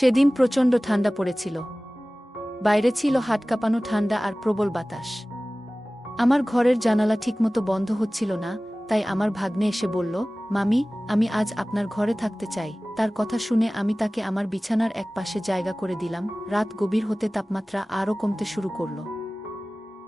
সেদিন প্রচণ্ড ঠান্ডা পড়েছিল। বাইরে ছিল হাট কাঁপানো ঠান্ডা আর প্রবল বাতাস। আমার ঘরের জানালা ঠিকমতো বন্ধ হচ্ছিল না, তাই আমার ভাগ্নে এসে বলল, মামি, আমি আজ আপনার ঘরে থাকতে চাই। তার কথা শুনে আমি তাকে আমার বিছানার এক পাশে জায়গা করে দিলাম। রাত গভীর হতে তাপমাত্রা আরও কমতে শুরু করল।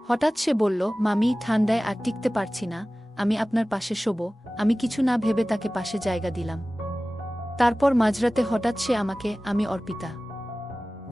হঠাৎ সে বলল, মামি ঠান্ডায় আর টিকতে পারছি না। আমি আপনার পাশে শোব। আমি কিছু না ভেবে তাকে পাশে জায়গা দিলাম। তারপর মাঝরাতে হঠাৎ সে আমাকে, আমি অর্পিতা।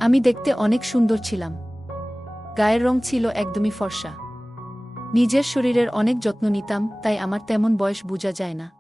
আমি দেখতে অনেক সুন্দর ছিলাম। গায়ের রং ছিল একদমই ফর্সা। নিজের শরীরের অনেক যত্ন নিতাম, তাই আমার তেমন বয়স বোঝা যায় না।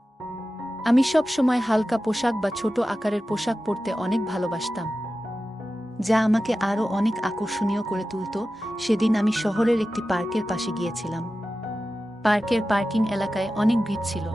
আমি সব সময় হালকা পোশাক বা ছোট আকারের পোশাক পরতে অনেক ভালোবাসতাম। যা আমাকে আরও অনেক আকর্ষণীয় করে তুলত, সেদিন আমি শহরের একটি পার্কের পাশে গিয়েছিলাম। পার্কের পার্কিং এলাকায় অনেক ভিড় ছিল।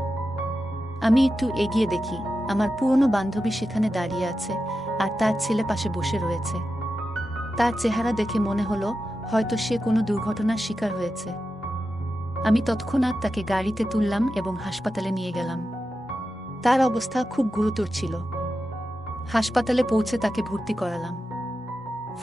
আমি একটু এগিয়ে দেখি। আমার পুরনো বান্ধবী সেখানে দাঁড়িয়ে আছে আর তার ছেলে পাশে বসে রয়েছে। তার চেহারা দেখে মনে হলো হয়তো সে কোনো দুর্ঘটনার শিকার হয়েছে। আমি তৎক্ষণাৎ তাকে গাড়িতে তুললাম এবং হাসপাতালে নিয়ে গেলাম। তার অবস্থা খুব গুরুতর ছিল। হাসপাতালে পৌঁছে তাকে ভর্তি করালাম।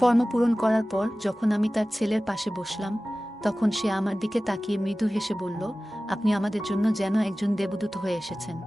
ফর্ম পূরণ করার পর যখন আমি তার ছেলের পাশে বসলাম, তখন সে আমার দিকে তাকিয়ে মৃদু হেসে বলল, আপনি আমাদের জন্য যেন একজন দেবদূত হয়ে এসেছেন।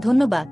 ধন্যবাদ।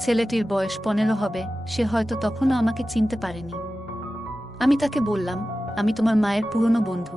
ছেলেটির বয়স পনেরো হবে, সে হয়তো তখনও আমাকে চিনতে পারেনি। আমি তাকে বললাম, আমি তোমার মায়ের পুরনো বন্ধু।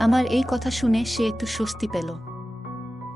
আমার এই কথা শুনে সে একটু স্বস্তি পেল।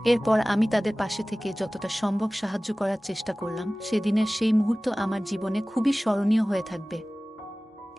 এরপর আমি তাদের পাশে থেকে যতটা সম্ভব সাহায্য করার চেষ্টা করলাম, সেদিনের সেই মুহূর্ত আমার জীবনে খুবই স্মরণীয় হয়ে থাকবে।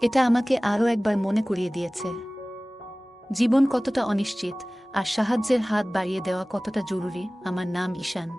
এটা আমাকে আরও একবার মনে করিয়ে দিয়েছে। জীবন কতটা অনিশ্চিত, আর সাহায্যের হাত বাড়িয়ে দেওয়া কতটা জরুরি, আমার নাম ঈশান।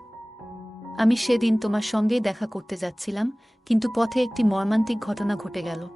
আমি সেদিন তোমার সঙ্গেই দেখা করতে যাচ্ছিলাম, কিন্তু পথে একটি মর্মান্তিক ঘটনা ঘটে গেল।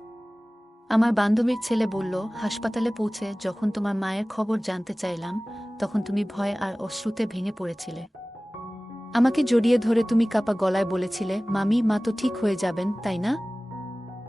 আমার বান্ধবীর ছেলে বলল, হাসপাতালে পৌঁছে যখন তোমার মায়ের খবর জানতে চাইলাম, তখন তুমি ভয় আর অশ্রুতে ভেঙে পড়েছিলে। আমাকে জড়িয়ে ধরে তুমি কাপা গলায় বলেছিলে, মামি, মা তো ঠিক হয়ে যাবেন, তাই না?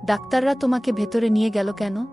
ডাক্তাররা তোমাকে ভেতরে নিয়ে গেল কেন?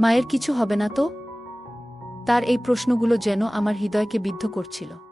মায়ের কিছু হবে না তো তার এই প্রশ্নগুলো যেন আমার হৃদয়কে বিদ্ধ করছিল।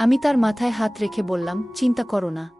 আমি তার মাথায় হাত রেখে বললাম, চিন্তা করো না।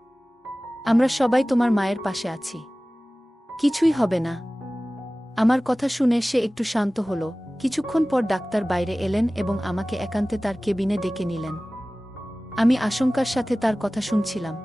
আমরা সবাই তোমার মায়ের পাশে আছি। কিছুই হবে না। আমার কথা শুনে সে একটু শান্ত হল। কিছুক্ষণ পর ডাক্তার বাইরে এলেন এবং আমাকে একান্তে তার কেবিনে ডেকে নিলেন। আমি আশঙ্কার সাথে তার কথা শুনছিলাম।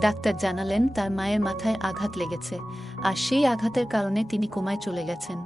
ডাক্তার জানালেন, তার মায়ের মাথায় আঘাত লেগেছে, আর সেই আঘাতের কারণে তিনি কোমায় চলে গেছেন।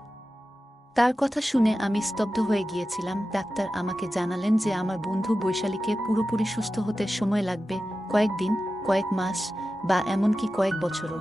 তার কথা শুনে আমি স্তব্ধ হয়ে গিয়েছিলাম। ডাক্তার আমাকে জানালেন যে আমার বন্ধু বৈশালীকে পুরোপুরি সুস্থ হতে সময় লাগবে কয়েকদিন কয়েক মাস বা এমনকি কয়েক বছরও।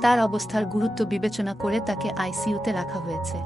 তার অবস্থার গুরুত্ব বিবেচনা করে তাকে আইসিইউতে রাখা হয়েছে।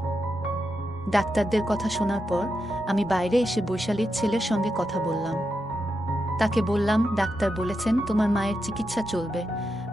ডাক্তারদের কথা শোনার পর আমি বাইরে এসে বৈশালীর ছেলের সঙ্গে কথা বললাম। তাকে বললাম, ডাক্তার বলেছেন তোমার মায়ের চিকিৎসা চলবে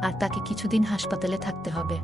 আর তাকে কিছুদিন হাসপাতালে থাকতে হবে।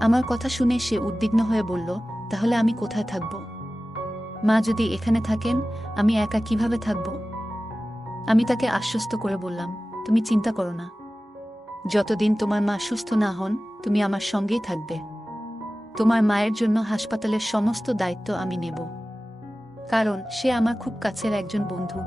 আমার কথা শুনে সে উদ্বিগ্ন হয়ে বলল তাহলে আমি কোথায় থাকব? মা যদি এখানে থাকেন, আমি একা কীভাবে থাকব? আমি তাকে আশ্বস্ত করে বললাম, তুমি চিন্তা করো না। যতদিন তোমার মা সুস্থ না হন, তুমি আমার সঙ্গেই থাকবে। তোমার মায়ের জন্য হাসপাতালের সমস্ত দায়িত্ব আমি নেব। কারণ সে আমার খুব কাছের একজন বন্ধু।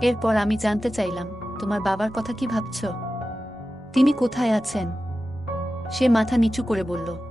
এরপর আমি জানতে চাইলাম, তোমার বাবার কথা কি ভাবছ? তিনি কোথায় আছেন? সে মাথা নিচু করে বলল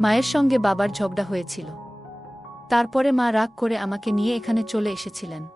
মায়ের সঙ্গে বাবার ঝগড়া হয়েছিল। তারপরে মা রাগ করে আমাকে নিয়ে এখানে চলে এসেছিলেন।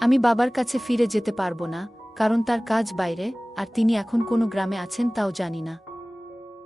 আমি বাবার কাছে ফিরে যেতে পারব না, কারণ তার কাজ বাইরে, আর তিনি এখন কোনো গ্রামে আছেন তাও জানি না।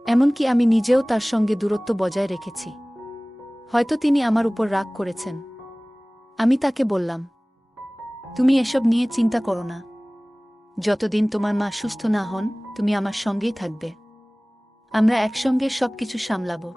এমনকি আমি নিজেও তার সঙ্গে দূরত্ব বজায় রেখেছি। হয়তো তিনি আমার উপর রাগ করেছেন। আমি তাকে বললাম, তুমি এসব নিয়ে চিন্তা করো না। যতদিন তোমার মা সুস্থ না হন, তুমি আমার সঙ্গেই থাকবে। আমরা একসঙ্গে সবকিছু সামলাব।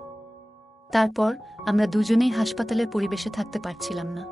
তারপর আমরা দুজনেই হাসপাতালের পরিবেশে থাকতে পারছিলাম না।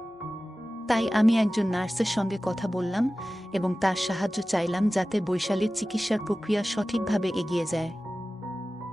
তাই আমি একজন নার্সের সঙ্গে কথা বললাম এবং তার সাহায্য চাইলাম যাতে বৈশালীর চিকিৎসার প্রক্রিয়া সঠিকভাবে এগিয়ে যায়।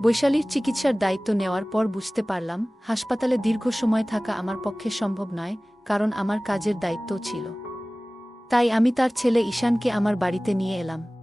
বৈশালীর চিকিৎসার দায়িত্ব নেওয়ার পর বুঝতে পারলাম, হাসপাতালে দীর্ঘ সময় থাকা আমার পক্ষে সম্ভব নয়, কারণ আমার কাজের দায়িত্বও ছিল। তাই আমি তার ছেলে ঈশানকে আমার বাড়িতে নিয়ে এলাম।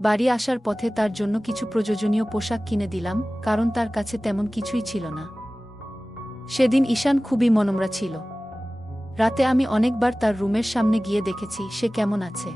বাড়ি আসার পথে তার জন্য কিছু প্রয়োজনীয় পোশাক কিনে দিলাম, কারণ তার কাছে তেমন কিছুই ছিল না। সেদিন ঈশান খুবই মনমরা ছিল। রাতে আমি অনেকবার তার রুমের সামনে গিয়ে দেখেছি, সে কেমন আছে।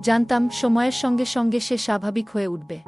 জানতাম, সময়ের সঙ্গে সঙ্গে সে স্বাভাবিক হয়ে উঠবে।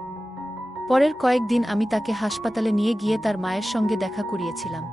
পরের কয়েকদিন আমি তাকে হাসপাতালে নিয়ে গিয়ে তার মায়ের সঙ্গে দেখা করিয়েছিলাম।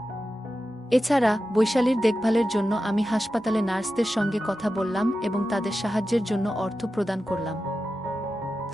এছাড়া, বৈশালীর দেখভালের জন্য আমি হাসপাতালে নার্সদের সঙ্গে কথা বললাম এবং তাদের সাহায্যের জন্য অর্থ প্রদান করলাম।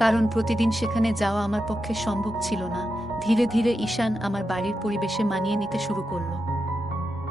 কারণ প্রতিদিন সেখানে যাওয়া আমার পক্ষে সম্ভব ছিল না। ধীরে ধীরে ঈশান আমার বাড়ির পরিবেশে মানিয়ে নিতে শুরু করল।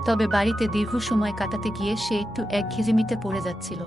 তবে বাড়িতে দীর্ঘ সময় কাটাতে গিয়ে সে একটু একঘেজেমিতে পড়ে যাচ্ছিল।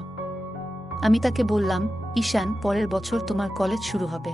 আমি তাকে বললাম, ঈশান, পরের বছর তোমার কলেজ শুরু হবে।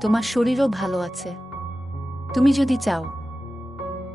তোমার শরীরও ভালো আছে। তুমি যদি চাও,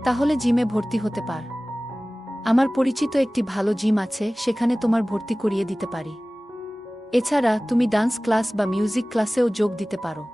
তাহলে জিমে ভর্তি হতে পার। আমার পরিচিত একটি ভালো জিম আছে, সেখানে তোমার ভর্তি করিয়ে দিতে পারি। এছাড়া তুমি ডান্স ক্লাস বা মিউজিক ক্লাসেও যোগ দিতে পারো।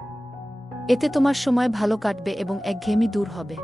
এতে তোমার সময় ভালো কাটবে এবং একঘেয়েমি দূর হবে।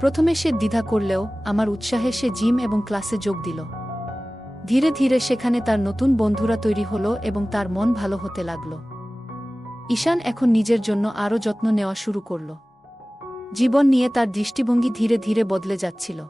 প্রথমে সে দ্বিধা করলেও আমার উৎসাহে সে জিম এবং ক্লাসে যোগ দিল। ধীরে ধীরে সেখানে তার নতুন বন্ধুরা তৈরি হলো এবং তার মন ভালো হতে লাগল। ঈশান এখন নিজের জন্য আরও যত্ন নেওয়া শুরু করল। জীবন নিয়ে তার দৃষ্টিভঙ্গি ধীরে ধীরে বদলে যাচ্ছিল।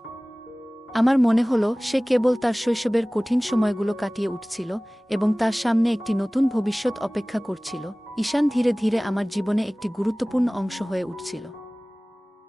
আমার মনে হল, সে কেবল তার শৈশবের কঠিন সময়গুলো কাটিয়ে উঠছিল এবং তার সামনে একটি নতুন ভবিষ্যৎ অপেক্ষা করছিল। ঈশান ধীরে ধীরে আমার জীবনে একটি গুরুত্বপূর্ণ অংশ হয়ে উঠছিল।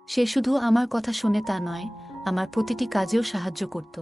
সে শুধু আমার কথা শুনে তা নয়, আমার প্রতিটি কাজেও সাহায্য করত।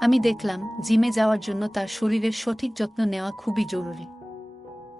আমি দেখলাম, জিমে যাওয়ার জন্য তার শরীরের সঠিক যত্ন নেওয়া খুবই জরুরি।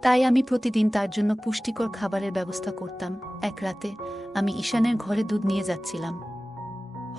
তাই আমি প্রতিদিন তার জন্য পুষ্টিকর খাবারের ব্যবস্থা করতাম। এক রাতে, আমি ঈশানের ঘরে দুধ নিয়ে যাচ্ছিলাম।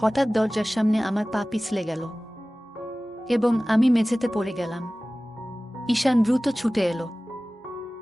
হঠাৎ দরজার সামনে আমার পা পিছলে গেল। এবং আমি মেঝেতে পড়ে গেলাম। ঈশান দ্রুত ছুটে এলো।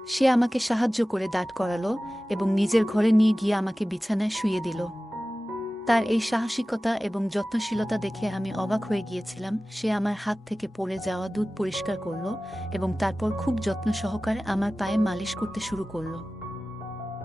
সে আমাকে সাহায্য করে দাঁড় করালো এবং নিজের ঘরে নিয়ে গিয়ে আমাকে বিছানায় শুয়ে দিল। তার এই সাহসিকতা এবং যত্নশীলতা দেখে আমি অবাক হয়ে গিয়েছিলাম। সে আমার হাত থেকে পড়ে যাওয়া দুধ পরিষ্কার করল এবং তারপর খুব যত্ন সহকারে আমার পায়ে মালিশ করতে শুরু করল।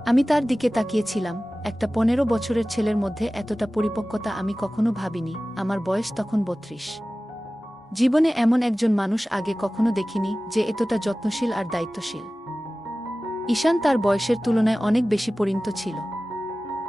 আমি তার দিকে তাকিয়েছিলাম, একটা পনেরো বছরের ছেলের মধ্যে এতটা পরিপক্কতা আমি কখনো ভাবিনি, আমার বয়স তখন বত্রিশ। জীবনে এমন একজন মানুষ আগে কখনো দেখিনি, যে এতটা যত্নশীল আর দায়িত্বশীল। ঈশান তার বয়সের তুলনায় অনেক বেশি পরিণত ছিল।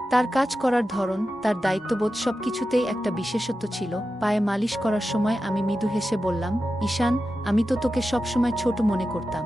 তার কাজ করার ধরন, তার দায়িত্ববোধ সবকিছুতেই একটা বিশেষত্ব ছিল, পায়ে মালিশ করার সময় আমি মৃদু হেসে বললাম, ঈশান, আমি তো তোকে সবসময় ছোট মনে করতাম।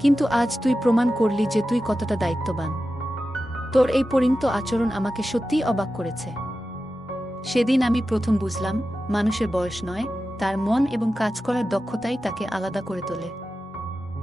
কিন্তু আজ তুই প্রমাণ করলি যে তুই কতটা দায়িত্ববান। তোর এই পরিণত আচরণ আমাকে সত্যিই অবাক করেছে। সেদিন আমি প্রথম বুঝলাম, মানুষের বয়স নয়, তার মন এবং কাজ করার দক্ষতাই তাকে আলাদা করে তোলে।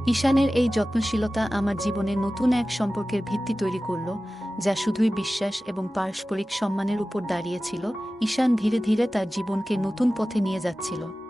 ঈশানের এই যত্নশীলতা আমার জীবনে নতুন এক সম্পর্কের ভিত্তি তৈরি করল, যা শুধুই বিশ্বাস এবং পারস্পরিক সম্মানের উপর দাঁড়িয়েছিল, ঈশান ধীরে ধীরে তার জীবনকে নতুন পথে নিয়ে যাচ্ছিল।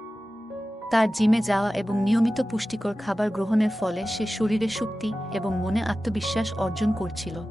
তার জিমে যাওয়া এবং নিয়মিত পুষ্টিকর খাবার গ্রহণের ফলে সে শরীরে শক্তি এবং মনে আত্মবিশ্বাস অর্জন করছিল।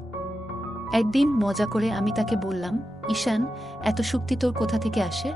একদিন মজা করে আমি তাকে বললাম, ঈশান, এত শক্তি তোর কোথা থেকে আসে?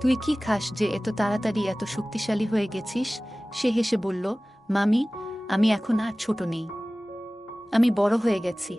তুই কি খাস যে এত তাড়াতাড়ি এত শক্তিশালী হয়ে গেছিস? সে হেসে বলল, মামি, আমি এখন আর ছোট নেই। আমি বড় হয়ে গেছি।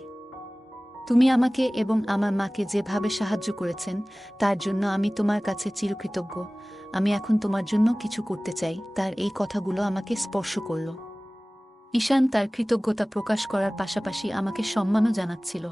তুমি আমাকে এবং আমার মাকে যেভাবে সাহায্য করেছেন, তার জন্য আমি তোমার কাছে চিরকৃতজ্ঞ। আমি এখন তোমার জন্য কিছু করতে চাই। তার এই কথাগুলো আমাকে স্পর্শ করল। ঈশান তার কৃতজ্ঞতা প্রকাশ করার পাশাপাশি আমাকে সম্মানও জানাচ্ছিল।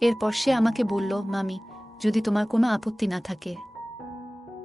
এরপর সে আমাকে বলল, মামি, যদি তোমার কোনো আপত্তি না থাকে,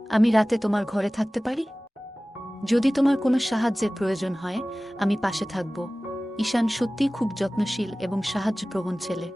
আমি রাতে তোমার ঘরে থাকতে পারি? যদি তোমার কোনো সাহায্যের প্রয়োজন হয়, আমি পাশে থাকব। ঈশান সত্যিই খুব যত্নশীল এবং সাহায্যপ্রবণ ছেলে।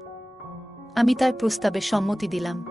আমি তার প্রস্তাবে সম্মতি দিলাম।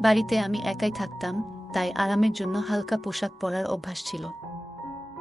বাড়িতে আমি একাই থাকতাম। তাই আরামের জন্য হালকা পোশাক পরার অভ্যাস ছিল।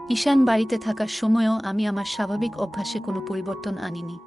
ঈশান বাড়িতে থাকার সময়ও আমি আমার স্বাভাবিক অভ্যাসে কোনো পরিবর্তন আনিনি।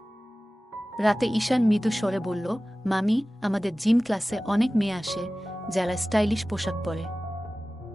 রাতে ঈশান মৃদু স্বরে বলল, মামি, আমাদের জিম ক্লাসে অনেক মেয়ে আসে যারা স্টাইলিশ পোশাক পরে।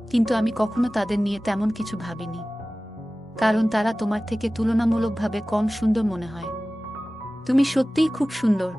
কিন্তু আমি কখনো তাদের নিয়ে তেমন কিছু ভাবিনি। কারণ তারা তোমার থেকে তুলনামূলকভাবে কম সুন্দর মনে হয়। তুমি সত্যিই খুব সুন্দর।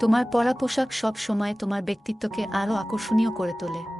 তোমার পরা পোশাক সব সময় তোমার ব্যক্তিত্বকে আরও আকর্ষণীয় করে তোলে।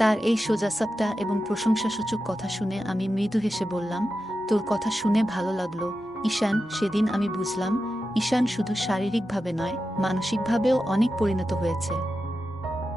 তার এই সোজাসাপটা এবং প্রশংসাসূচক কথা শুনে আমি মৃদু হেসে বললাম, তোর কথা শুনে ভালো লাগল। ঈশান, সেদিন আমি বুঝলাম, ঈশান শুধু শারীরিকভাবে নয়, মানসিকভাবেও অনেক পরিণত হয়েছে।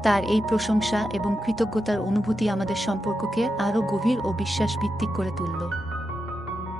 তার এই প্রশংসা এবং কৃতজ্ঞতার অনুভূতি আমাদের সম্পর্ককে আরও গভীর ও বিশ্বাস ভিত্তিক করে তুলল।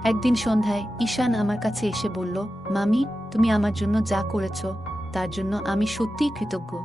একদিন সন্ধ্যায় ঈশান আমার কাছে এসে বলল, মামি, তুমি আমার জন্য যা করেছ, তার জন্য আমি সত্যিই কৃতজ্ঞ।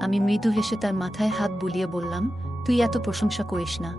আমি মৃদু হেসে তার মাথায় হাত বুলিয়ে বললাম তুই এত প্রশংসা করিস না।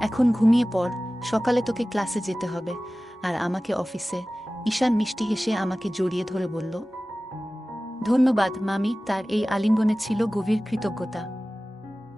এখন ঘুমিয়ে পড়, সকালে তোকে ক্লাসে যেতে হবে। আর আমাকে অফিসে, ঈশান মিষ্টি হেসে আমাকে জড়িয়ে ধরে বলল, ধন্যবাদ, মামি, তার এই আলিঙ্গনে ছিল গভীর কৃতজ্ঞতা।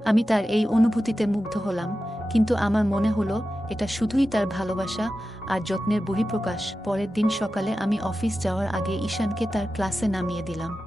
আমি তার এই অনুভূতিতে মুগ্ধ হলাম, কিন্তু আমার মনে হলো, এটা শুধুই তার ভালোবাসা আর যত্নের বহিঃপ্রকাশ। পরের দিন সকালে আমি অফিস যাওয়ার আগে ঈশানকে তার ক্লাসে নামিয়ে দিলাম।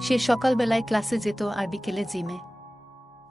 সে সকালবেলায় ক্লাসে যেত আর বিকেলে জিমে।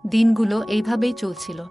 দিনগুলো এইভাবেই চলছিল।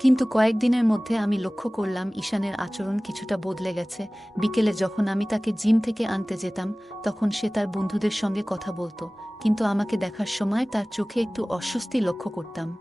কিন্তু কয়েকদিনের মধ্যে আমি লক্ষ্য করলাম ঈশানের আচরণ কিছুটা বদলে গেছে। বিকেলে যখন আমি তাকে জিম থেকে আনতে যেতাম, তখন সে তার বন্ধুদের সঙ্গে কথা বলতো, কিন্তু আমাকে দেখার সময় তার চোখে একটু অস্বস্তি লক্ষ্য করতাম।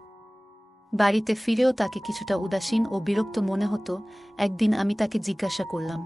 বাড়িতে ফিরেও তাকে কিছুটা উদাসীন ও বিরক্ত মনে হতো, একদিন আমি তাকে জিজ্ঞাসা করলাম,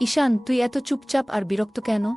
ঈশান, তুই এত চুপচাপ আর বিরক্ত কেন?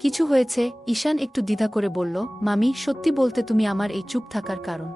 কিছু হয়েছে, ঈশান একটু দ্বিধা করে বলল, মামি, সত্যি বলতে তুমি আমার এই চুপ থাকার কারণ।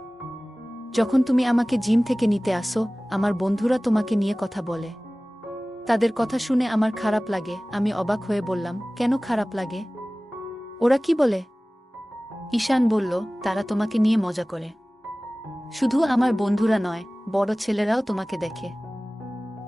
যখন তুমি আমাকে জিম থেকে নিতে আসো, আমার বন্ধুরা তোমাকে নিয়ে কথা বলে। তাদের কথা শুনে আমার খারাপ লাগে, আমি অবাক হয়ে বললাম, কেন খারাপ লাগে? ওরা কি বলে? ঈশান বলল, তারা তোমাকে নিয়ে মজা করে। শুধু আমার বন্ধুরা নয়, বড় ছেলেরাও তোমাকে দেখে।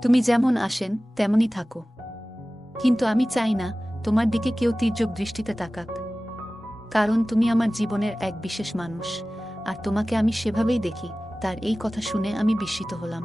তুমি যেমন আসেন, তেমনই থাকো। কিন্তু আমি চাই না তোমার দিকে কেউ তীর্যক দৃষ্টিতে তাকাক। কারণ তুমি আমার জীবনের এক বিশেষ মানুষ, আর তোমাকে আমি সেভাবেই দেখি, তার এই কথা শুনে আমি বিস্মিত হলাম।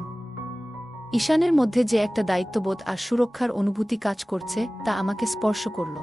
ঈশানের মধ্যে যে একটা দায়িত্ববোধ আর সুরক্ষার অনুভূতি কাজ করছে, তা আমাকে স্পর্শ করল।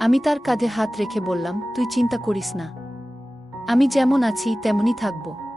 আমি তার কাঁধে হাত রেখে বললাম, তুই চিন্তা করিস না। আমি যেমন আছি, তেমনই থাকব।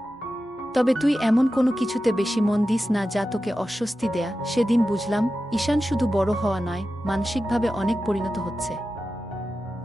তবে তুই এমন কোনো কিছুতে বেশি মন দিস না যা তোকে অস্বস্তি দেয়া। সেদিন বুঝলাম, ঈশান শুধু বড় হওয়া নয়, মানসিকভাবে অনেক পরিণত হচ্ছে।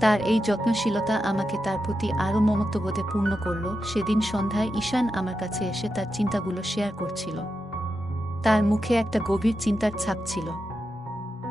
তার এই যত্নশীলতা আমাকে তার প্রতি আরও মমত্ববোধে পূর্ণ করল। সেদিন সন্ধ্যায় ঈশান আমার কাছে এসে তার চিন্তাগুলো শেয়ার করছিল। তার মুখে একটা গভীর চিন্তার ছাপ ছিল।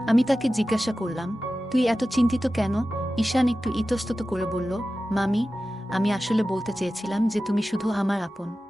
আমি তাকে জিজ্ঞাসা করলাম, তুই এত চিন্তিত কেন? ঈশান একটু ইতস্তত করে বলল, মামি, আমি আসলে বলতে চেয়েছিলাম যে তুমি শুধু আমার আপন।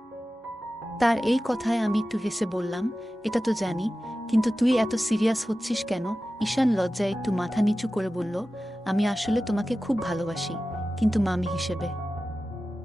তার এই কথায় আমি একটু হেসে বললাম, এটা তো জানি, কিন্তু তুই এত সিরিয়াস হচ্ছিস কেন? ঈশান লজ্জায় একটু মাথা নিচু করে বলল, আমি আসলে তোমাকে খুব ভালোবাসি, কিন্তু মামি হিসেবে।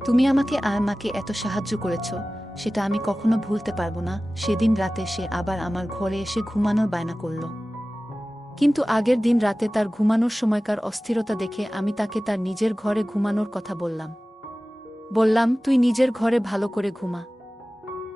তুমি আমাকে আর মাকে এত সাহায্য করেছ, সেটা আমি কখনো ভুলতে পারব না। সেদিন রাতে সে আবার আমার ঘরে এসে ঘুমানোর বায়না করল। কিন্তু আগের দিন রাতে তার ঘুমানোর সময়কার অস্থিরতা দেখে আমি তাকে তার নিজের ঘরে ঘুমানোর কথা বললাম। বললাম, তুই নিজের ঘরে ভালো করে ঘুমা।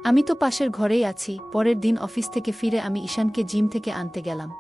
আমি তো পাশের ঘরেই আছি, পরের দিন অফিস থেকে ফিরে আমি ঈশানকে জিম থেকে আনতে গেলাম।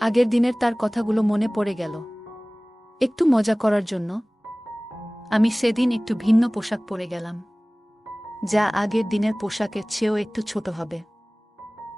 আগের দিনের তার কথাগুলো মনে পড়ে গেল। একটু মজা করার জন্য। আমি সেদিন একটু ভিন্ন পোশাক পরে গেলাম। যা আগের দিনের পোশাকের চেয়েও একটু ছোট হবে।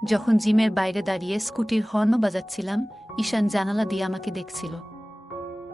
যখন জিমের বাইরে দাঁড়িয়ে স্কুটির হর্ন বাজাচ্ছিলাম, ঈশান জানালা দিয়ে আমাকে দেখছিল।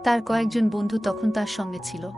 তার কয়েকজন বন্ধু তখন তার সঙ্গে ছিল।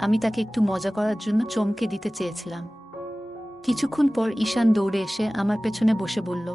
আমি তাকে একটু মজা করার জন্য চমকে দিতে চেয়েছিলাম। কিছুক্ষণ পর ঈশান দৌড়ে এসে আমার পেছনে বসে বলল,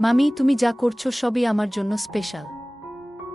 মামি, তুমি যা করছ সবই আমার জন্য স্পেশাল।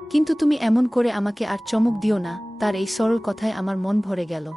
কিন্তু তুমি এমন করে আমাকে আর চমক দিও না, তার এই সরল কথায় আমার মন ভরে গেল।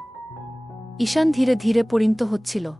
ঈশান ধীরে ধীরে পরিণত হচ্ছিল।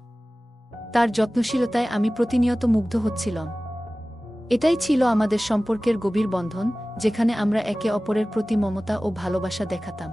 তার যত্নশীলতায় আমি প্রতিনিয়ত মুগ্ধ হচ্ছিলাম। এটাই ছিল আমাদের সম্পর্কের গভীর বন্ধন, যেখানে আমরা একে অপরের প্রতি মমতা ও ভালোবাসা দেখাতাম।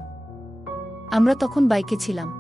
আমরা তখন বাইকে ছিলাম।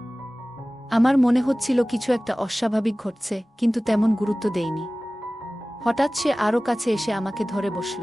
আমার মনে হচ্ছিল কিছু একটা অস্বাভাবিক ঘটছে, কিন্তু তেমন গুরুত্ব দেইনি। হঠাৎ সে আরও কাছে এসে আমাকে ধরে বসল।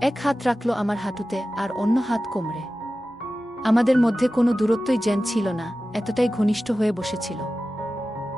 এক হাত রাখল আমার হাঁটুতে, আর অন্য হাত কোমরে। আমাদের মধ্যে কোনো দূরত্বই যেন ছিল না, এতটাই ঘনিষ্ঠ হয়ে বসেছিল।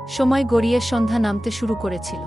সময় গড়িয়ে সন্ধ্যা নামতে শুরু করেছিল।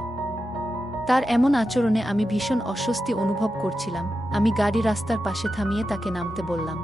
তার এমন আচরণে আমি ভীষণ অস্বস্তি অনুভব করছিলাম, আমি গাড়ি রাস্তার পাশে থামিয়ে তাকে নামতে বললাম।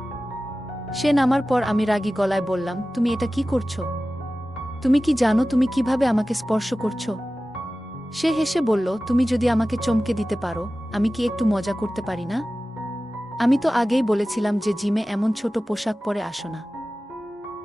সে নামার পর আমি রাগী গলায় বললাম, তুমি এটা কি করছ? তুমি কি জানো তুমি কীভাবে আমাকে স্পর্শ করছ? সে হেসে বলল, তুমি যদি আমাকে চমকে দিতে পারো, আমি কি একটু মজা করতে পারি না? আমি তো আগেই বলেছিলাম যে জিমে এমন ছোট পোশাক পরে আসো না।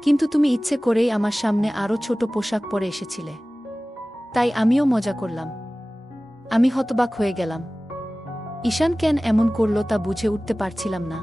কিন্তু তুমি ইচ্ছে করেই আমার সামনে আরও ছোট পোশাক পরে এসেছিলে। তাই আমিও মজা করলাম। আমি হতবাক হয়ে গেলাম। ঈশান কেন এমন করল তা বুঝে উঠতে পারছিলাম না।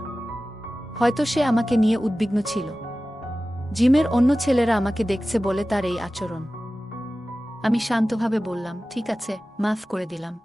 হয়তো সে আমাকে নিয়ে উদ্বিগ্ন ছিল। জিমের অন্য ছেলেরা আমাকে দেখছে বলে তার এই আচরণ। আমি শান্তভাবে বললাম, ঠিক আছে, মাফ করে দিলাম।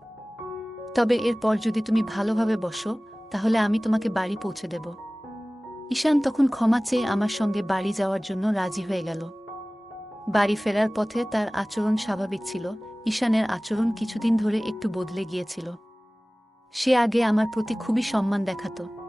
তবে এরপর যদি তুমি ভালোভাবে বসো, তাহলে আমি তোমাকে বাড়ি পৌঁছে দেব। ঈশান তখন ক্ষমা চেয়ে আমার সঙ্গে বাড়ি যাওয়ার জন্য রাজি হয়ে গেল। বাড়ি ফেরার পথে তার আচরণ স্বাভাবিক ছিল, ঈশানের আচরণ কিছুদিন ধরে একটু বদলে গিয়েছিল। সে আগে আমার প্রতি খুবই সম্মান দেখাতো।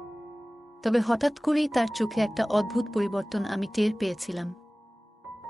তবে হঠাৎ করেই তার চোখে একটা অদ্ভুত পরিবর্তন আমি টের পেয়েছিলাম।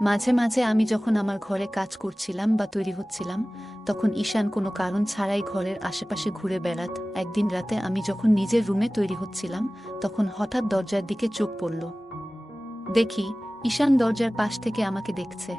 মাঝে মাঝে আমি যখন আমার ঘরে কাজ করছিলাম বা তৈরি হচ্ছিলাম, তখন ঈশান কোনো কারণ ছাড়াই ঘরের আশেপাশে ঘুরে বেড়াত। একদিন রাতে আমি যখন নিজের রুমে তৈরি হচ্ছিলাম, তখন হঠাৎ দরজার দিকে চোখ পড়ল। দেখি, ঈশান দরজার পাশ থেকে আমাকে দেখছে।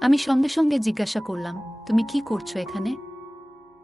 আমি সঙ্গে সঙ্গে জিজ্ঞাসা করলাম, তুমি কি করছ এখানে?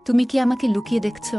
তুমি কি আমাকে লুকিয়ে দেখছ?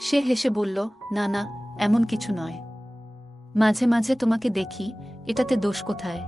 সে হেসে বলল, না না এমন কিছু নয়। মাঝে মাঝে তোমাকে দেখি, এটাতে দোষ কোথায়?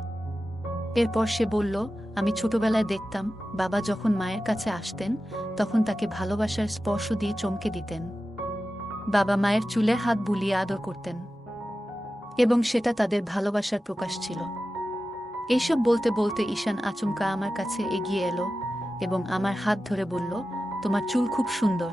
এরপর সে বলল, আমি ছোটবেলায় দেখতাম, বাবা যখন মায়ের কাছে আসতেন, তখন তাকে ভালোবাসার স্পর্শ দিয়ে চমকে দিতেন। বাবা মায়ের চুলে হাত বুলিয়ে আদর করতেন। এবং সেটা তাদের ভালোবাসার প্রকাশ ছিল। এইসব বলতে বলতে ঈশান আচমকা আমার কাছে এগিয়ে এলো এবং আমার হাত ধরে বলল, তোমার চুল খুব সুন্দর।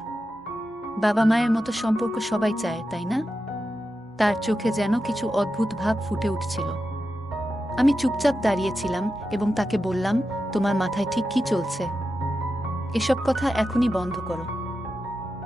বাবা মায়ের মতো সম্পর্ক সবাই চায়, তাই না? তার চোখে যেন কিছু অদ্ভুত ভাব ফুটে উঠছিল। আমি চুপচাপ দাঁড়িয়েছিলাম এবং তাকে বললাম, তোমার মাথায় ঠিক কি চলছে? এসব কথা এখনই বন্ধ করো।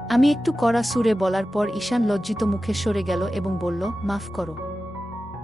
আমি একটু কড়া সুরে বলার পর ঈশান লজ্জিত মুখে সরে গেল এবং বলল, মাফ করো।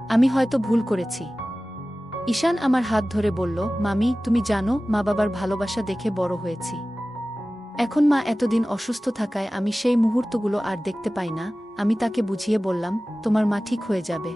আমি হয়তো ভুল করেছি। ঈশান আমার হাত ধরে বলল, মামি, তুমি জানো, মা বাবার ভালোবাসা দেখে বড় হয়েছি। এখন মা এতদিন অসুস্থ থাকায় আমি সেই মুহূর্তগুলো আর দেখতে পাই না আমি তাকে বুঝিয়ে বললাম, তোমার মা ঠিক হয়ে যাবে।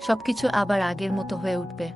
সবকিছু আবার আগের মতো হয়ে উঠবে।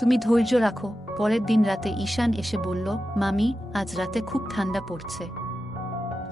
তুমি ধৈর্য রাখো। পরের দিন রাতে ঈশান এসে বলল, মামি, আজ রাতে খুব ঠান্ডা পড়ছে।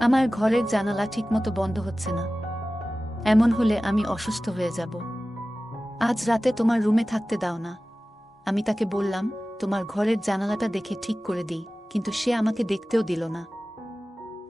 আমার ঘরের জানালা ঠিকমতো বন্ধ হচ্ছে না। এমন হলে আমি অসুস্থ হয়ে যাব। আজ রাতে তোমার রুমে থাকতে দাও না। আমি তাকে বললাম, তোমার ঘরের জানালাটা দেখে ঠিক করে দিই। কিন্তু সে আমাকে দেখতেও দিল না।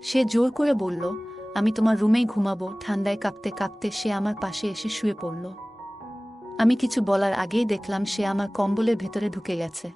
সে জোর করে বলল আমি তোমার রুমেই ঘুমাবো, ঠান্ডায় কাঁপতে কাঁপতে সে আমার পাশে এসে শুয়ে পড়ল। আমি কিছু বলার আগেই দেখলাম সে আমার কম্বলের ভেতরে ঢুকে গেছে।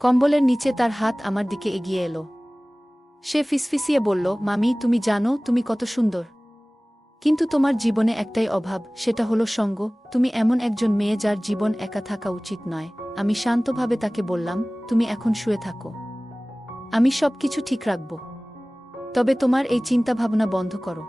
কম্বলের নিচে তার হাত আমার দিকে এগিয়ে এলো। সে ফিসফিসিয়ে বলল, মামি, তুমি জানো, তুমি কত সুন্দর। কিন্তু তোমার জীবনে একটাই অভাব, সেটা হলো সঙ্গ। তুমি এমন একজন মেয়ে যার জীবন একা থাকা উচিত নয়। আমি শান্তভাবে তাকে বললাম, তুমি এখন শুয়ে থাকো। আমি সব কিছু ঠিক রাখব। তবে তোমার এই চিন্তাভাবনা বন্ধ করো।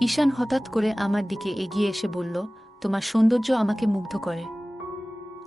ঈশান হঠাৎ করে আমার দিকে এগিয়ে এসে বলল, তোমার সৌন্দর্য আমাকে মুগ্ধ করে।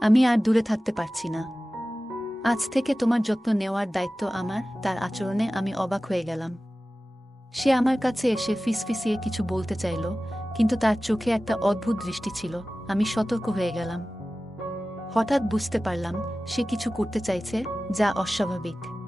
আমি আর দূরে থাকতে পারছি না। আজ থেকে তোমার যত্ন নেওয়ার দায়িত্ব আমার, তার আচরণে আমি অবাক হয়ে গেলাম। সে আমার কাছে এসে ফিসফিসিয়ে কিছু বলতে চাইল, কিন্তু তার চোখে একটা অদ্ভুত দৃষ্টি ছিল, আমি সতর্ক হয়ে গেলাম। হঠাৎ বুঝতে পারলাম, সে কিছু করতে চাইছে, যা অস্বাভাবিক।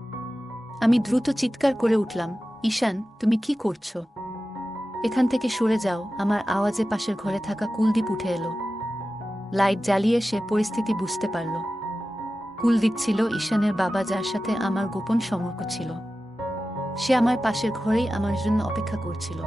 আমি দ্রুত চিৎকার করে উঠলাম, ঈশান, তুমি কি করছ? এখান থেকে সরে যাও, আমার আওয়াজে পাশের ঘরে থাকা কুলদীপ উঠে এলো। লাইট জ্বালিয়ে সে পরিস্থিতি বুঝতে পারল। কুলদীপ ছিল ঈশানের বাবা, যার সাথে আমার গোপন সম্পর্ক ছিল। সে আমার পাশের ঘরেই আমার জন্য অপেক্ষা করছিল।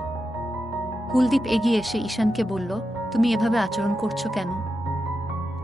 কুলদীপ এগিয়ে এসে ঈশানকে বলল, তুমি এভাবে আচরণ করছ কেন?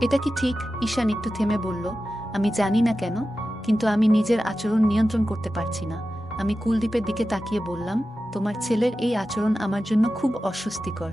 এটা কি ঠিক? ঈশান একটু থেমে বলল, আমি জানি না কেন কিন্তু আমি নিজের আচরণ নিয়ন্ত্রণ করতে পারছি না। আমি কুলদীপের দিকে তাকিয়ে বললাম, তোমার ছেলের এই আচরণ আমার জন্য খুব অস্বস্তিকর।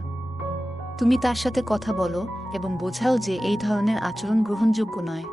তুমি তার সাথে কথা বলো এবং বোঝাও যে এই ধরনের আচরণ গ্রহণযোগ্য নয়।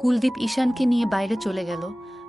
কুলদীপ ঈশানকে নিয়ে বাইরে চলে গেল,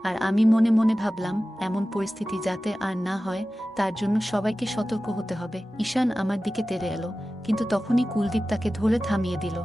আর আমি মনে মনে ভাবলাম, এমন পরিস্থিতি যাতে আর না হয়, তার জন্য সবাইকে সতর্ক হতে হবে। ঈশান আমার দিকে তেড়ে এলো, কিন্তু তখনই কুলদীপ তাকে ধরে থামিয়ে দিল।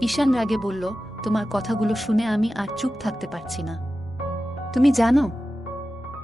ঈশান রাগে বলল তোমার কথাগুলো শুনে আমি আর চুপ থাকতে পারছি না। তুমি জানো,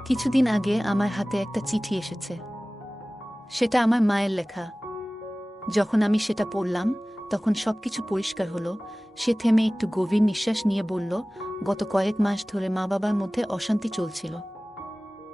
কিছুদিন আগে আমার হাতে একটা চিঠি এসেছে। সেটা আমার মায়ের লেখা। যখন আমি সেটা পড়লাম, তখন সব কিছু পরিষ্কার হলো। সে থেমে একটু গভীর নিঃশ্বাস নিয়ে বলল, গত কয়েক মাস ধরে মা বাবার মধ্যে অশান্তি চলছিল।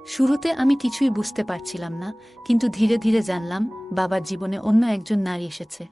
শুরুতে আমি কিছুই বুঝতে পারছিলাম না, কিন্তু ধীরে ধীরে জানলাম, বাবার জীবনে অন্য একজন নারী এসেছে।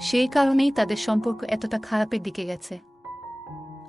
সেই কারণেই তাদের সম্পর্ক এতটা খারাপের দিকে গেছে।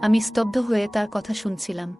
আমি স্তব্ধ হয়ে তার কথা শুনছিলাম।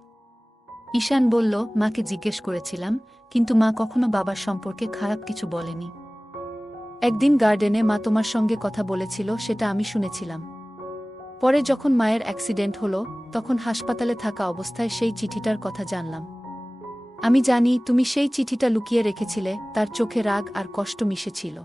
ঈশান বলল, মাকে জিজ্ঞেস করেছিলাম, কিন্তু মা কখনো বাবার সম্পর্কে খারাপ কিছু বলেনি। একদিন গার্ডেনে মা তোমার সঙ্গে কথা বলেছিল, সেটা আমি শুনেছিলাম। পরে যখন মায়ের অ্যাক্সিডেন্ট হলো, তখন হাসপাতালে থাকা অবস্থায় সেই চিঠিটার কথা জানলাম। আমি জানি, তুমি সেই চিঠিটা লুকিয়ে রেখেছিলে, তার চোখে রাগ আর কষ্ট মিশেছিল।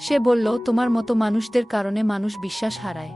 সে বলল, তোমার মতো মানুষদের কারণে মানুষ বিশ্বাস হারায়।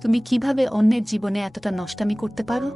তুমি কীভাবে অন্যের জীবনে এতটা নষ্টামি করতে পারো?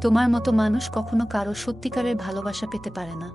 তোমার মতো মানুষ কখনো কারও সত্যিকারের ভালোবাসা পেতে পারে না।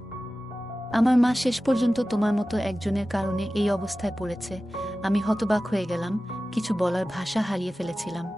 আমার মা শেষ পর্যন্ত তোমার মতো একজনের কারণে এই অবস্থায় পড়েছে। আমি হতবাক হয়ে গেলাম, কিছু বলার ভাষা হারিয়ে ফেলেছিলাম।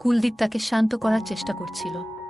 কুলদীপ তাকে শান্ত করার চেষ্টা করছিল।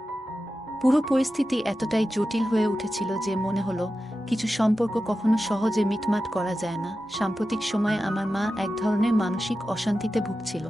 পুরো পরিস্থিতি এতটাই জটিল হয়ে উঠেছিল যে মনে হলো, কিছু সম্পর্ক কখনো সহজে মিটমাট করা যায় না। সাম্প্রতিক সময়ে আমার মা এক ধরনের মানসিক অশান্তিতে ভুগছিল।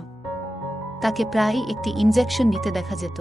তাকে প্রায়ই একটি ইনজেকশন নিতে দেখা যেত।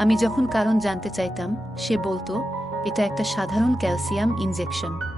আমি যখন কারণ জানতে চাইতাম, সে বলতো, এটা একটা সাধারণ ক্যালসিয়াম ইনজেকশন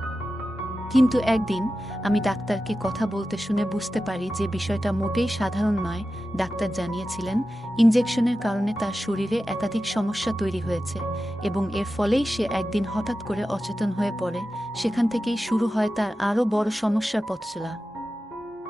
কিন্তু একদিন আমি ডাক্তারকে কথা বলতে শুনে বুঝতে পারি যে বিষয়টা মোটেই সাধারণ নয়, ডাক্তার জানিয়েছিলেন। ইনজেকশনের কারণে তার শরীরে একাধিক সমস্যা তৈরি হয়েছে এবং এর ফলেই সে একদিন হঠাৎ করে অচেতন হয়ে পড়ে। সেখান থেকেই শুরু হয় তার আরও বড় সমস্যার পথ চলা।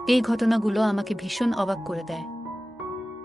এই ঘটনাগুলো আমাকে ভীষণ অবাক করে দেয়।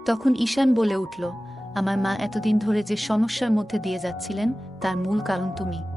তখন ঈশান বলে উঠল, আমার মা এতদিন ধরে যে সমস্যার মধ্যে দিয়ে যাচ্ছিলেন, তার মূল কারণ তুমি।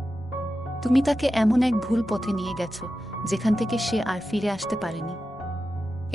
তুমি তাকে এমন এক ভুল পথে নিয়ে গেছো, যেখান থেকে সে আর ফিরে আসতে পারেনি।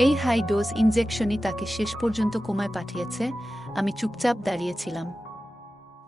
এই হাই ডোজ ইনজেকশনই তাকে শেষ পর্যন্ত কোমায় পাঠিয়েছে, আমি চুপচাপ দাঁড়িয়েছিলাম।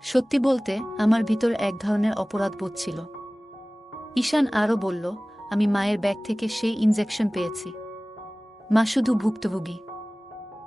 সত্যি বলতে, আমার ভিতর এক ধরনের অপরাধ বোধ ছিল। ঈশান আরও বলল, আমি মায়ের ব্যাগ থেকে সেই ইনজেকশন পেয়েছি। মা শুধু ভুক্তভোগী।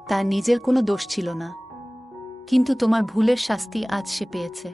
তার নিজের কোনো দোষ ছিল না। কিন্তু তোমার ভুলের শাস্তি আজ সে পেয়েছে।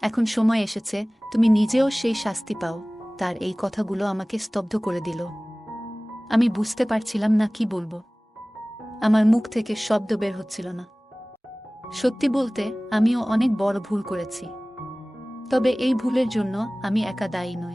এখন সময় এসেছে, তুমি নিজেও সেই শাস্তি পাও। তার এই কথাগুলো আমাকে স্তব্ধ করে দিল। আমি বুঝতে পারছিলাম না কি বলব। আমার মুখ থেকে শব্দ বের হচ্ছিল না। সত্যি বলতে, আমিও অনেক বড় ভুল করেছি। তবে এই ভুলের জন্য আমি একা দায়ী নই।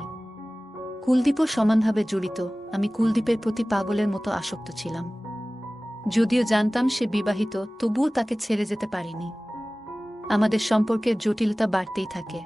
কুলদীপও সমানভাবে জড়িত, আমি কুলদীপের প্রতি পাগলের মতো আসক্ত ছিলাম। যদিও জানতাম সে বিবাহিত, তবুও তাকে ছেড়ে যেতে পারিনি। আমাদের সম্পর্কের জটিলতা বাড়তেই থাকে।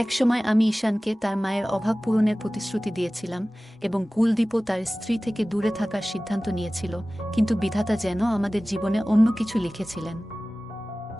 একসময় আমি ঈশানকে তার মায়ের অভাব পূরণের প্রতিশ্রুতি দিয়েছিলাম এবং কুলদীপও তার স্ত্রী থেকে দূরে থাকার সিদ্ধান্ত নিয়েছিল, কিন্তু বিধাতা যেন আমাদের জীবনে অন্য কিছু লিখেছিলেন।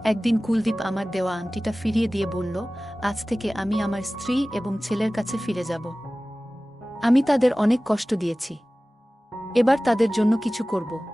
একদিন কুলদীপ আমার দেওয়া আংটিটা ফিরিয়ে দিয়ে বলল, আজ থেকে আমি আমার স্ত্রী এবং ছেলের কাছে ফিরে যাব। আমি তাদের অনেক কষ্ট দিয়েছি। এবার তাদের জন্য কিছু করব।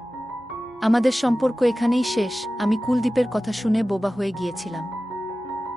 আমাদের সম্পর্ক এখানেই শেষ, আমি কুলদীপের কথা শুনে বোবা হয়ে গিয়েছিলাম।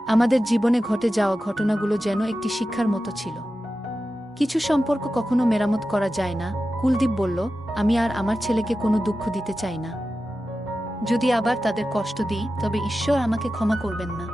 আমাদের জীবনে ঘটে যাওয়া ঘটনাগুলো যেন একটি শিক্ষার মতো ছিল। কিছু সম্পর্ক কখনো মেরামত করা যায় না, কুলদীপ বলল, আমি আর আমার ছেলেকে কোনো দুঃখ দিতে চাই না। যদি আবার তাদের কষ্ট দিই, তবে ঈশ্বর আমাকে ক্ষমা করবেন না।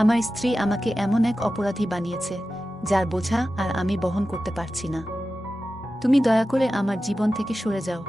আমার স্ত্রী আমাকে এমন এক অপরাধী বানিয়েছে, যার বোঝা আর আমি বহন করতে পারছি না। তুমি দয়া করে আমার জীবন থেকে সরে যাও।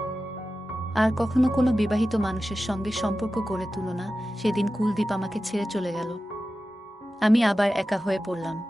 আর কখনো কোনো বিবাহিত মানুষের সঙ্গে সম্পর্ক গড়ে তুলো না। সেদিন কুলদীপ আমাকে ছেড়ে চলে গেল। আমি আবার একা হয়ে পড়লাম।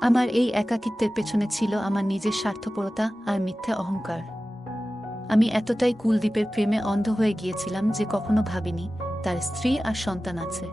আমার এই একাকিত্বের পেছনে ছিল আমার নিজের স্বার্থপরতা আর মিথ্যা অহংকার। আমি এতটাই কুলদীপের প্রেমে অন্ধ হয়ে গিয়েছিলাম যে কখনো ভাবিনি তার স্ত্রী আর সন্তান আছে।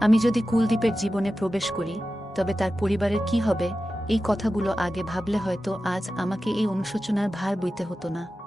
আমি যদি কুলদীপের জীবনে প্রবেশ করি, তবে তার পরিবারের কি হবে, এই কথাগুলো আগে ভাবলে হয়তো আজ আমাকে এই অনুশোচনার ভার বইতে হতো না।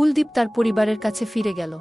কুলদীপ তার পরিবারের কাছে ফিরে গেল।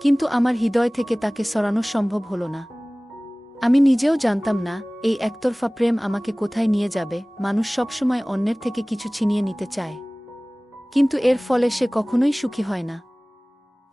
কিন্তু আমার হৃদয় থেকে তাকে সরানো সম্ভব হল না। আমি নিজেও জানতাম না, এই একতরফা প্রেম আমাকে কোথায় নিয়ে যাবে, মানুষ সবসময় অন্যের থেকে কিছু ছিনিয়ে নিতে চায়। কিন্তু এর ফলে সে কখনোই সুখী হয় না।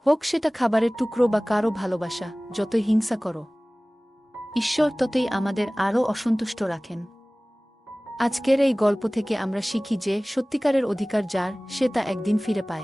হোক সেটা খাবারের টুকরো বা কারও ভালোবাসা, যতই হিংসা করো। ঈশ্বর ততই আমাদের আরও অসন্তুষ্ট রাখেন। আজকের এই গল্প থেকে আমরা শিখি যে সত্যিকারের অধিকার যার, সে তা একদিন ফিরে পায়।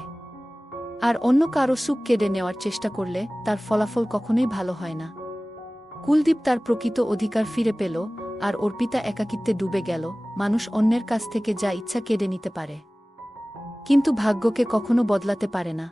আর অন্য কারও সুখ কেড়ে নেওয়ার চেষ্টা করলে তার ফলাফল কখনোই ভালো হয় না। কুলদীপ তার প্রকৃত অধিকার ফিরে পেল, আর অর্পিতা একাকিত্বে ডুবে গেল, মানুষ অন্যের কাছ থেকে যা ইচ্ছা কেড়ে নিতে পারে। কিন্তু ভাগ্যকে কখনো বদলাতে পারে না।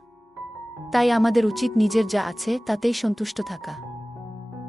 তাই আমাদের উচিত নিজের যা আছে তাতেই সন্তুষ্ট থাকা।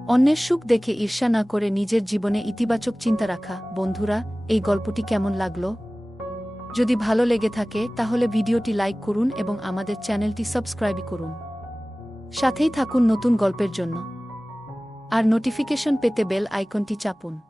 অন্যের সুখ দেখে ঈর্ষা না করে নিজের জীবনে ইতিবাচক চিন্তা রাখা, বন্ধুরা, এই গল্পটি কেমন লাগল? যদি ভালো লেগে থাকে, তাহলে ভিডিওটি লাইক করুন এবং আমাদের চ্যানেলটি সাবস্ক্রাইব করুন। সাথেই থাকুন নতুন গল্পের জন্য। আর নোটিফিকেশন পেতে বেল আইকনটি চাপুন।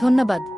ধন্যবাদ।